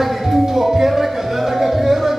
guerra que tuvo, guerra que larga, guerra.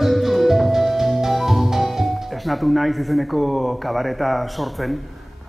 Esnatu naiz izeneko kabareta sortzen,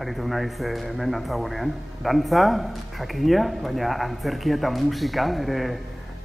aritu naiz eh, hemen antzagunean. Dantza, jakina, baina antzerkia eta musika ere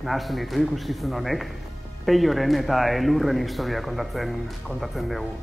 nahasten ditu ikuskizun honek. Peioren eta elurren historia kontatzen, kontatzen dugu.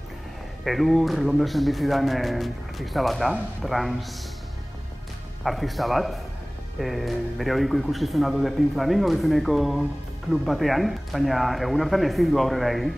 Elur Londresen bizidan eh, artista bat da, trans artista bat. E, bere horiko ikuskizuna du de Pink Flamingo bizuneko klub batean, baina egun hartan ezin du aurrera egin.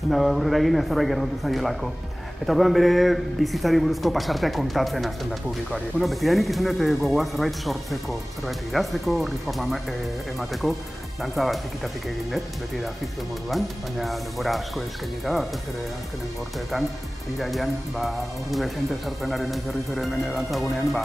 Du aurrera egin ez zerbait gertatu zaiolako. Eta orduan bere bizitzari buruzko pasartea kontatzen hasten da publikoari. Bueno, beti denik izan dut gogoa zerbait sortzeko, zerbait idazteko, horri forma eh, emateko, dantza bat ikitatik egin dut, beti da afizio moduan, baina denbora asko eskaini da, batez ere azkenen gorteetan, iraian, ba, ordu gente sartzen ari nahi berriz ere hemen dantzagunean, ba,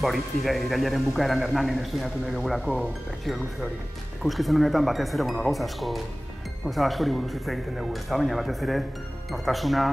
hori, irailaren bukaeran hernanin estudiatu nahi dugulako pertsio luze hori. Ikuskizun honetan batez ere, bueno, gauza asko, gauza askori buruz hitz egiten dugu, ezta? baina batez ere nortasuna,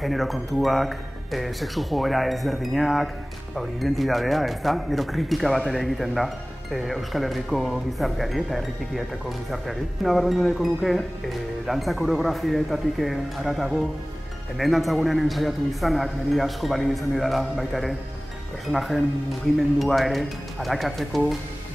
genero kontuak, e, sexu joera ezberdinak, hori identidadea, ez da? Gero kritika bat ere egiten da e, Euskal Herriko gizarteari eta herritikieteko gizarteari. Nabarmendu nahiko nuke, e, dantza koreografietatik aratago, hemen dantzagunean ensaiatu izanak, niri asko bali izan dira baita ere, personajen mugimendua ere arakatzeko,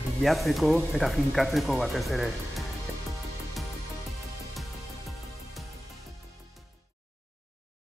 bilatzeko eta finkatzeko batez ere